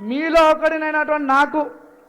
మీలో ఒకడినైనటువంటి నాకు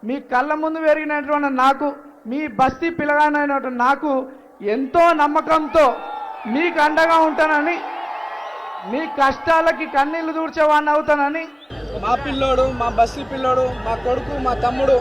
మీ కళ్ళ ముందు పెరిగినటువంటి నాకు మీ బస్తీ పిల్లగానైనటువంటి నాకు ఎంతో నమ్మకంతో మీకు అండగా ఉంటానని మీ కష్టాలకి కన్నీళ్ళు దూడ్చేవాడిని అవుతానని. మా పిల్లోడు మా బస్సు పిల్లోడు మా కొడుకు మా తమ్ముడు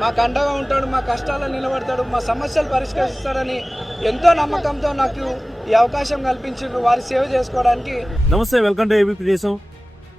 మాకు అండగా ఉంటాడు మా కష్టాల్లో నిలబడతాడు మా సమస్యలు పరిష్కరిస్తాడని ఎంతో నమ్మకంతో నాకు ఈ అవకాశం కల్పించారు వారి సేవ చేసుకోవడానికి నమస్తే వెల్కమ్ టు ఏబీపీ దేశం.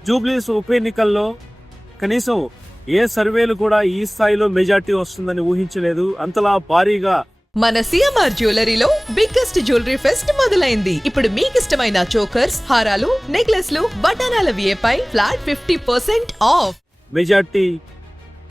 జూబ్లీస్ ఉప ఎన్నికల్లో కనీసం ఏ సర్వేలు కూడా ఈ స్థాయిలో మెజార్టీ వస్తుందని ఊహించలేదు. అంతలా భారీగా మన సిఎంఆర్ జ్యువెలరీలో బిగ్గెస్ట్ జ్యువెలరీ ఫెస్ట్ మొదలైంది. ఇప్పుడు మీకు ఇష్టమైన చోకర్స్ హారాలు నెక్లెస్లు బటానాల విఏపై flat fifty percent off. Majority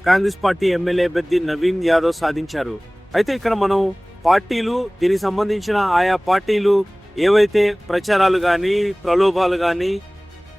Congress party MLA అభ్యర్థి నవీన్ యాదవ్ సాధించారు. అయితే ఇక్కడ మనం పార్టీలు దీనికి సంబంధించిన ఆయా పార్టీలు ఏవైతే ప్రచారాలు కానీ ప్రలోభాలు కానీ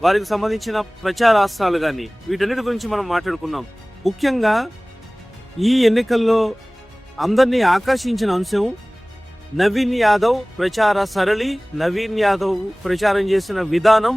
వారికి సంబంధించిన ప్రచారాస్త్రాలు కానీ వీటన్నిటి గురించి మనం మాట్లాడుకున్నాం. ముఖ్యంగా ఈ ఎన్నికల్లో అందరినీ ఆకర్షించిన అంశం నవీన్ యాదవ్ ప్రచార సరళి నవీన్ యాదవ్ ప్రచారం చేసిన విధానం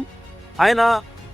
ఆయన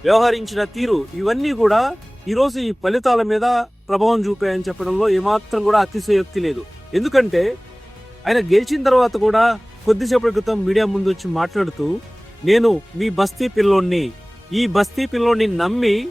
వ్యవహరించిన తీరు ఇవన్నీ కూడా ఈరోజు ఈ ఫలితాల మీద ప్రభావం చూపాయని చెప్పడంలో ఏమాత్రం కూడా అతిశయోక్తి లేదు. ఎందుకంటే ఆయన గెలిచిన తర్వాత కూడా కొద్దిసేపటి క్రితం మీడియా ముందు వచ్చి మాట్లాడుతూ నేను మీ బస్తీ పిల్లోడిని ఈ బస్తీ పిల్లోని నమ్మి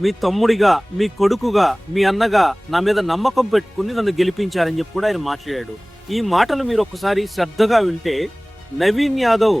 మీ తమ్ముడిగా మీ కొడుకుగా మీ అన్నగా నా మీద నమ్మకం పెట్టుకుని నన్ను గెలిపించారని చెప్పి కూడా ఆయన మాట్లాడాడు. ఈ మాటలు మీరు ఒకసారి శ్రద్ధగా వింటే నవీన్ యాదవ్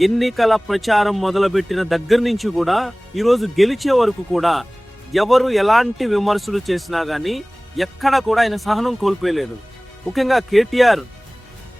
ఎన్నికల ప్రచారం మొదలుపెట్టిన దగ్గర నుంచి కూడా ఈరోజు గెలిచే వరకు కూడా ఎవరు ఎలాంటి విమర్శలు చేసినా గానీ ఎక్కడ కూడా ఆయన సహనం కోల్పోయలేదు. ముఖ్యంగా కేటీఆర్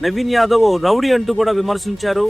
నవీన్ యాదవ్ రౌడీ అంటూ కూడా విమర్శించారు.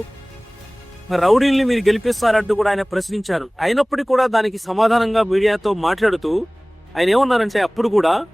రౌడీల్ని మీరు గెలిపిస్తారంటూ కూడా ఆయన ప్రశ్నించారు. అయినప్పటికీ కూడా దానికి సమాధానంగా మీడియాతో మాట్లాడుతూ ఆయన ఏమన్నారంటే అప్పుడు కూడా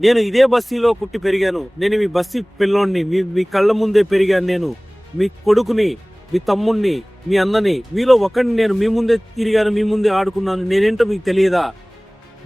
నేను ఇదే బస్తీలో పుట్టి పెరిగాను. నేను మీ బస్తీ పిల్లోడిని మీ మీ కళ్ళ ముందే పెరిగాను నేను. మీ కొడుకుని మీ తమ్ముణ్ణి మీ అన్నని మీలో ఒకరిని నేను మీ ముందే తిరిగాను మీ ముందే ఆడుకున్నాను. నేనేంటో మీకు తెలియదా?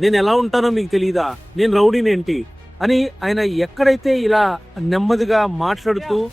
నేను ఎలా ఉంటానో మీకు తెలియదా? నేను రౌడీనేంటి అని ఆయన ఎక్కడైతే ఇలా నెమ్మదిగా మాట్లాడుతూ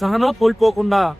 సహనం కోల్పోకుండా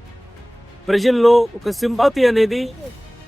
ప్రజల్లో ఒక సింపతి అనేది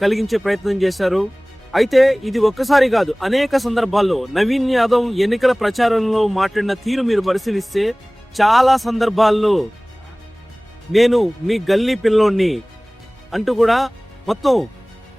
కలిగించే ప్రయత్నం చేశారు. అయితే ఇది ఒక్కసారి కాదు అనేక సందర్భాల్లో నవీన్ యాదవ్ ఎన్నికల ప్రచారంలో మాట్లాడిన తీరు మీరు పరిశీలిస్తే చాలా సందర్భాల్లో నేను మీ గల్లీ పిల్లోని అంటూ కూడా మొత్తం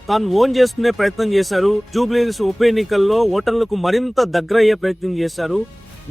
తాను ఓన్ చేసుకునే ప్రయత్నం చేశారు. జూబ్లీస్ ఉప ఎన్నికల్లో ఓటర్లకు మరింత దగ్గర అయ్యే ప్రయత్నం చేశారు.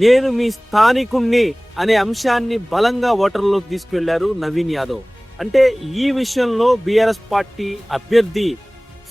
నేను మీ స్థానికుణ్ణి అనే అంశాన్ని బలంగా ఓటర్లోకి తీసుకువెళ్ళారు నవీన్ యాదవ్. అంటే ఈ విషయంలో బీఆర్ఎస్ పార్టీ అభ్యర్థి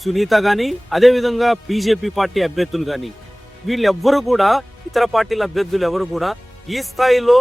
సునీత గాని అదేవిధంగా బీజేపీ పార్టీ అభ్యర్థులు కానీ వీళ్ళెవ్వరు కూడా ఇతర పార్టీల అభ్యర్థులు ఎవరు కూడా ఈ స్థాయిలో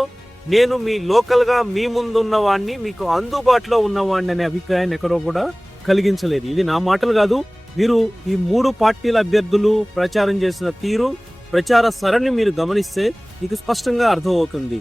నేను మీ లోకల్గా మీ ముందు ఉన్నవాడిని మీకు అందుబాటులో ఉన్నవాడిని అనే అభిప్రాయాన్ని ఎక్కడో కూడా కలిగించలేదు. ఇది నా మాటలు కాదు. మీరు ఈ మూడు పార్టీల అభ్యర్థులు ప్రచారం చేసిన తీరు ప్రచార సరణి మీరు గమనిస్తే మీకు స్పష్టంగా అర్థమవుతుంది.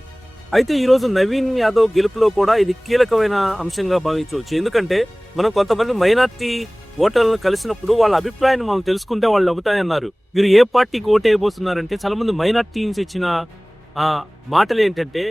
అయితే ఈరోజు నవీన్ యాదవ్ గెలుపులో కూడా ఇది కీలకమైన అంశంగా భావించవచ్చు. ఎందుకంటే మనం కొంతమంది మైనార్టీ ఓటర్లను కలిసినప్పుడు వాళ్ళ అభిప్రాయాన్ని మనం తెలుసుకుంటే వాళ్ళు అవుతాయన్నారు మీరు ఏ పార్టీకి ఓటు వేయబోతున్నారంటే చాలా మంది నుంచి ఇచ్చిన ఆ మాటలు ఏంటంటే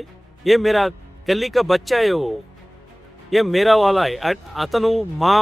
ఏ మేరా గల్లీక బచ్చాయో ఏ మేరా వాలాయ్ అతను మా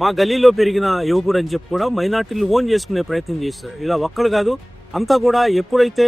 మా గల్లీలో పెరిగిన యువకుడు అని చెప్పి కూడా మైనార్టీలు ఓన్ చేసుకునే ప్రయత్నం చేస్తారు. ఇలా ఒక్కడు కాదు అంతా కూడా ఎప్పుడైతే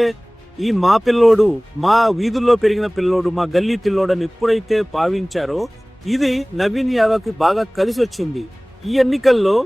ఈ మా పిల్లోడు మా వీధుల్లో పెరిగిన పిల్లోడు మా గల్లీ పిల్లోడు అని ఎప్పుడైతే భావించారో ఇది నవీన్ యాదవ్కి బాగా కలిసి వచ్చింది ఈ ఎన్నికల్లో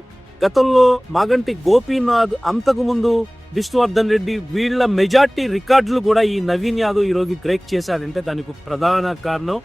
గతంలో మాగంటి గోపీనాథ్ అంతకుముందు విష్ణువర్ధన్ రెడ్డి వీళ్ళ మెజార్టీ రికార్డులు కూడా ఈ నవీన్ యాదవ్ ఈ రోజు బ్రేక్ చేశారంటే దానికి ప్రధాన కారణం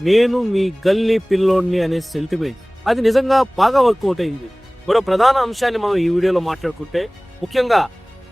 నేను మీ గల్లీ పిల్లోడిని అనే సెంటిమెంట్ అది నిజంగా బాగా వర్కౌట్ అయింది. మరో ప్రధాన అంశాన్ని మనం ఈ వీడియోలో మాట్లాడుకుంటే ముఖ్యంగా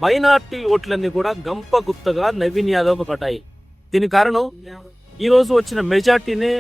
మైనార్టీ ఓట్లన్నీ కూడా గంప గుప్తగా నవీన్ యాదవ్ పట్టాయి దీని కారణం ఈ రోజు వచ్చిన మెజార్టీనే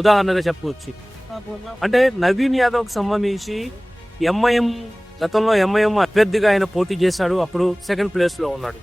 ఉదాహరణగా చెప్పవచ్చు. అంటే నవీన్ యాదవ్కి సంబంధించి ఎంఐఎం గతంలో ఎంఐఎం అభ్యర్థిగా ఆయన పోటీ చేశాడు అప్పుడు సెకండ్ ప్లేస్లో ఉన్నాడు.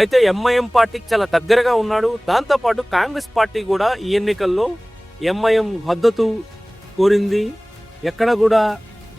అయితే ఎంఐఎం పార్టీకి చాలా దగ్గరగా ఉన్నాడు. దాంతోపాటు కాంగ్రెస్ పార్టీ కూడా ఈ ఎన్నికల్లో ఎంఐఎం మద్దతు కోరింది. ఎక్కడ కూడా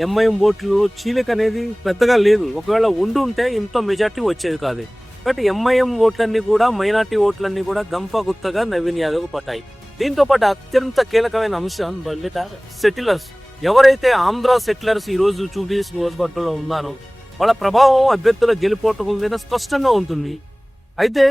ఎంఐఎం ఓట్లు చీలిక అనేది పెద్దగా లేదు. ఒకవేళ ఉండి ఉంటే ఇంత మెజార్టీ వచ్చేది కాదు. కాబట్టి ఎంఐఎం ఓట్లన్నీ కూడా మైనార్టీ ఓట్లన్నీ కూడా గంప గుత్తగా నవీన్ యాదవ్ పట్టాయి. దీంతో పాటు అత్యంత కీలకమైన అంశం సెటిలర్స్. ఎవరైతే ఆంధ్ర సెటిలర్స్ ఈ రోజు చూపి నియోజకవర్గంలో ఉన్నారో వాళ్ళ ప్రభావం అభ్యర్థుల గెలుపోటముల మీద స్పష్టంగా ఉంటుంది. అయితే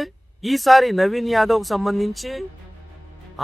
ఈసారి నవీన్ యాదవ్ సంబంధించి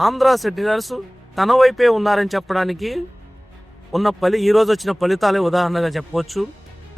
ఆంధ్ర సెటిలర్స్ తన వైపే ఉన్నారని చెప్పడానికి ఉన్న ఫలి ఈ రోజు వచ్చిన ఫలితాలే ఉదాహరణగా చెప్పవచ్చు.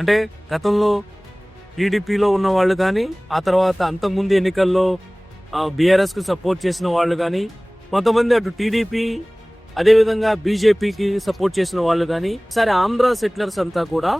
అంటే గతంలో టీడీపీలో ఉన్న వాళ్ళు కానీ ఆ తర్వాత అంతకుముందు ఎన్నికల్లో బీఆర్ఎస్కు సపోర్ట్ చేసిన వాళ్ళు కానీ కొంతమంది అటు టీడీపీ అదేవిధంగా బీజేపీకి సపోర్ట్ చేసిన వాళ్ళు కానీ సరే ఆంధ్ర సెటిలర్స్ అంతా కూడా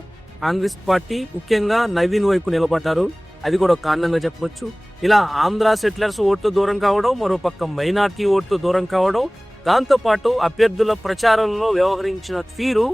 కాంగ్రెస్ పార్టీ ముఖ్యంగా నవీన్ వైపు నిలబడ్డారు. అది కూడా ఒక కారణంగా చెప్పవచ్చు ఇలా ఆంధ్ర సెటిలర్స్ ఓట్లు దూరం కావడం మరో పక్క మైనార్టీ ఓట్లు దూరం కావడం దాంతోపాటు అభ్యర్థుల ప్రచారంలో వ్యవహరించిన తీరు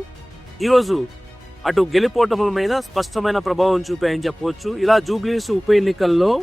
ఈరోజు అటు గెలిపోటముల మీద స్పష్టమైన ప్రభావం చూపాయని చెప్పవచ్చు. ఇలా జూబ్లీస్ ఉప ఎన్నికల్లో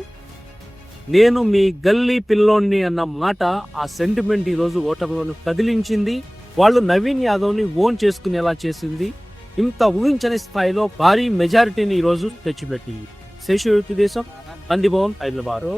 నేను మీ గల్లీ పిల్లోన్ని అన్న మాట ఆ సెంటిమెంట్ ఈరోజు ఓటములను కదిలించింది. వాళ్ళు నవీన్ యాదవ్ని ఓన్ చేసుకునేలా చేసింది. ఇంత ఊహించని స్థాయిలో భారీ మెజారిటీని ఈరోజు తెచ్చిపెట్టింది. శేషు దేశం అందిభవన్ హైదరాబాద్.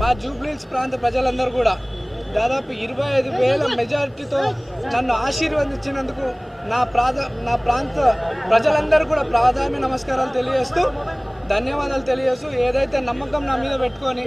మా జూబ్లీస్ ప్రాంత ప్రజలందరూ కూడా దాదాపు ఇరవై ఐదు వేల మెజారిటీతో నన్ను ఆశీర్వదించినందుకు నా ప్రాధా నా ప్రాంత ప్రజలందరూ కూడా ప్రాధాన్య నమస్కారాలు తెలియజేస్తూ ధన్యవాదాలు తెలియజేస్తూ ఏదైతే నమ్మకం నా మీద పెట్టుకొని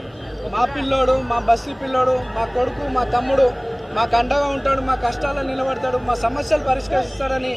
మా పిల్లోడు మా బస్సు పిల్లోడు మా కొడుకు మా తమ్ముడు మాకు అండగా ఉంటాడు మా కష్టాల్లో నిలబడతాడు మా సమస్యలు పరిష్కరిస్తాడని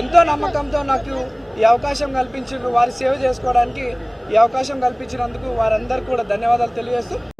ఎంతో నమ్మకంతో నాకు ఈ అవకాశం కల్పించారు వారి సేవ చేసుకోవడానికి ఈ అవకాశం కల్పించినందుకు వారందరికీ కూడా ధన్యవాదాలు తెలియజేస్తూ